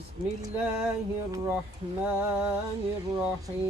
بسم الله الرحمن الرحيم.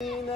الذين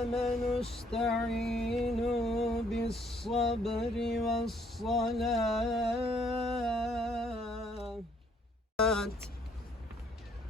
آمنوا استعينوا بالصبر والصلاة.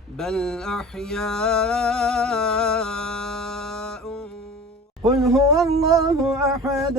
بل أحياء. قل هو الله أحد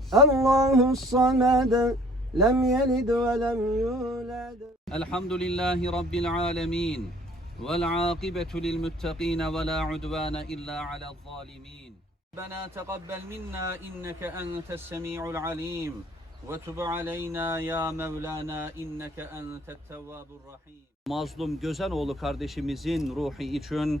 الله الصمد. لم يلد ولم يولد الحمد لله رب العالمين والعاقبة للمتقين ولا عدوان إلا على الظالمين ربنا تقبل منا إنك أنت السميع العليم وتب علينا يا مولانا إنك أنت التواب الرحيم Mazlum Gözenoğlu kardeşimizin ruhu için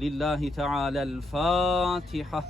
Lillahi Teala'l Fatiha.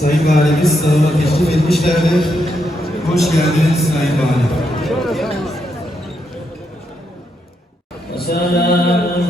Sayın Valimiz salona teşrif etmişlerdir. Hoş geldiniz Sayın Valim. Selamun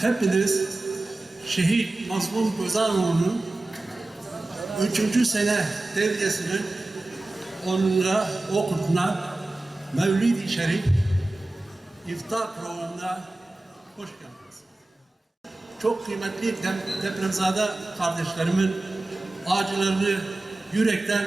Hepiniz şehit Mazlum Gözanoğlu'nun üçüncü sene devriyesinin onura okuluna Mevlid-i Şerif iftar programına hoş geldiniz. Çok kıymetli dem- depremzade kardeşlerimin acılarını yürekten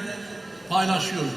paylaşıyorum.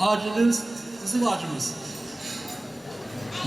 Acınız bizim acımız.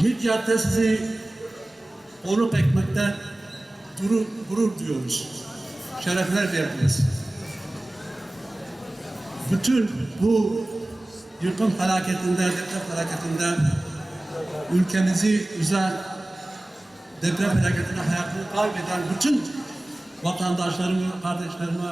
Midyat'ta sizi onu ekmekten gurur, gurur duyuyoruz. Şerefler verdiniz. Bütün bu yıkım felaketinde, deprem felaketinde ülkemizi üzen, deprem felaketinde hayatını kaybeden bütün vatandaşlarıma, kardeşlerime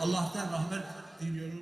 Allah'tan rahmet diliyorum.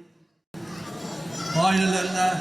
Ailelerine,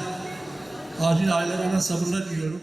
acil ailelerine sabırlar diliyorum.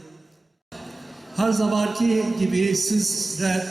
Her zamanki gibi siz de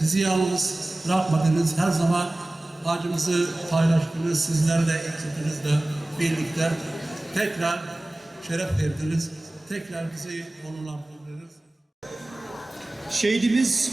bizi yalnız bırakmadınız. Her zaman acımızı paylaştınız. Sizlerle, ekibinizle birlikte tekrar şeref verdiniz. Tekrar bizi onurlandırdınız. Şehidimiz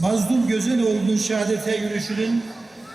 Mazlum Gözenoğlu'nun şehadete yürüyüşünün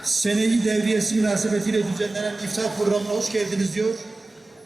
seneyi devriyesi münasebetiyle düzenlenen iftar programına hoş geldiniz diyor.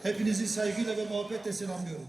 Hepinizi saygıyla ve muhabbetle selamlıyorum.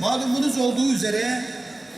Malumunuz olduğu üzere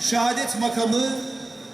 şehadet makamı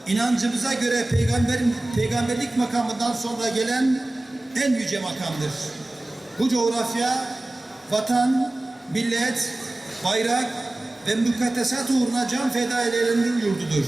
inancımıza göre peygamberin peygamberlik makamından sonra gelen en yüce makamdır. Bu coğrafya vatan, millet, bayrak ve mukaddesat uğruna can feda edenlerin yurdudur.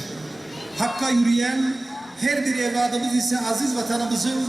Hakka yürüyen her bir evladımız ise aziz vatanımızın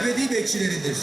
ebedi bekçileridir.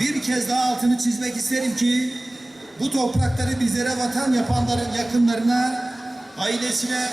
Bir kez daha altını çizmek isterim ki bu toprakları bizlere vatan yapanların yakınlarına, ailesine,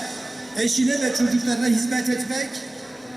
eşine ve çocuklarına hizmet etmek,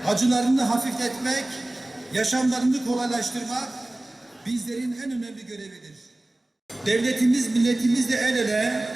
acılarını hafifletmek, yaşamlarını kolaylaştırmak bizlerin en önemli görevidir. Devletimiz, milletimizle el ele,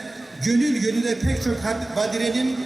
gönül gönüle pek çok badirenin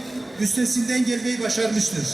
üstesinden gelmeyi başarmıştır.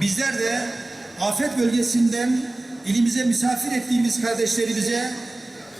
Bizler de afet bölgesinden ilimize misafir ettiğimiz kardeşlerimize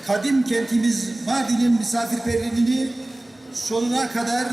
kadim kentimiz Mardin'in misafirperverliğini sonuna kadar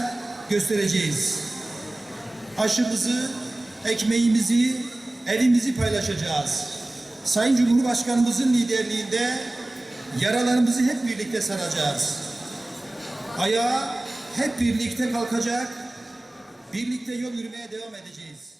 göstereceğiz. Aşımızı, ekmeğimizi, evimizi paylaşacağız. Sayın Cumhurbaşkanımızın liderliğinde yaralarımızı hep birlikte saracağız. Ayağa hep birlikte kalkacak, birlikte yol yürümeye devam edeceğiz.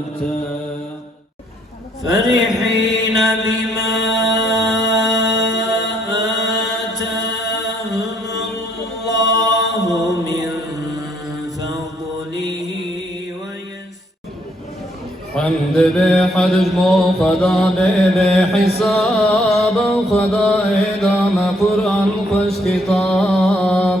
حمد بحجم خدا به حساب خدا إدام قرآن خوش کتاب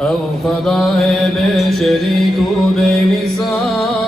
أو خدا به شریک و به مثال.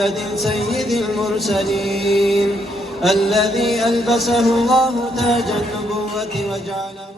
محمد سيد المرسلين الذي ألبسه الله تاج النبوة وجعله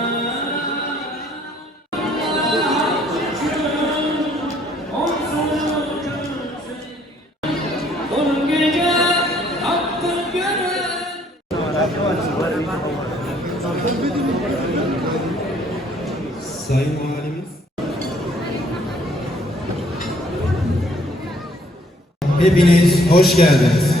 Hepiniz hoş geldiniz.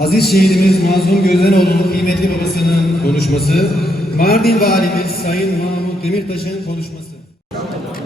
Aziz şehidimiz Mazlum Gözenoğlu'nun kıymetli babasının konuşması, Mardin Valimiz Sayın Mahmut Demirtaş'ın konuşması.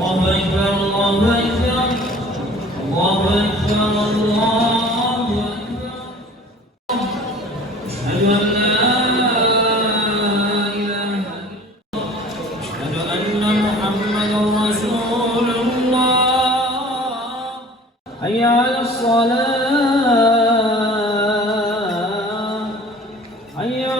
Allahu Ekber, Allahu Ekber Allahu Ekber,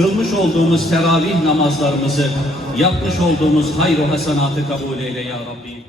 Kılmış olduğumuz teravih namazlarımızı, yapmış olduğumuz hayır hasenatı kabul eyle ya Rabbi.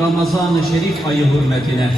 Ramazan-ı Şerif ayı hürmetine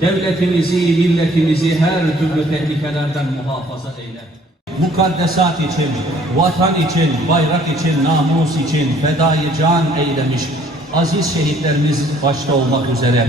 devletimizi, milletimizi her türlü tehlikelerden muhafaza eyle. Mukaddesat için, vatan için, bayrak için, namus için fedayı can eylemiş aziz şehitlerimiz başta olmak üzere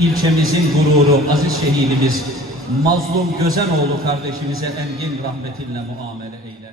ilçemizin gururu, aziz şehidimiz Mazlum Gözenoğlu kardeşimize engin rahmetinle muamele eyle.